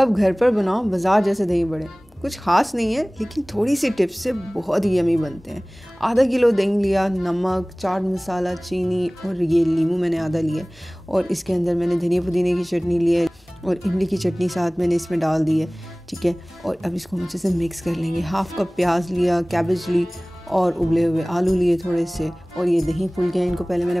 अब घर पर बनाओ, बाज़ार जैसे दही बड़े। कुछ ख़ास नहीं है, लेकिन थोड़ी सी टिप्स से बहुत ही यमी बनते हैं। आधा किलो दही लिया, नमक, चाट मसाला, चीनी और ये लीमू मैंने आधा लिया और इसके अंदर मैंने धनिया पुदीने की चटनी ली है और इमली की चटनी साथ मैंने इसमें डाल दी है, ठीक है? और अब इसको अच्छे से मिक्स कर लेंगे। हाफ़ कप प्याज लिया कैबेज ली और उबले हुए आलू लिए थोड़े से और ये दही फूल गया। इनको पहले मैंने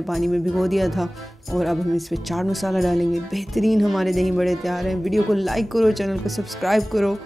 पानी में भिगो दिया था और अब हम इसमें चाट मसाला डालेंगे। बेहतरीन हमारे दही बड़े तैयार हैं। वीडियो को लाइक करो, चैनल को सब्सक्राइब करो।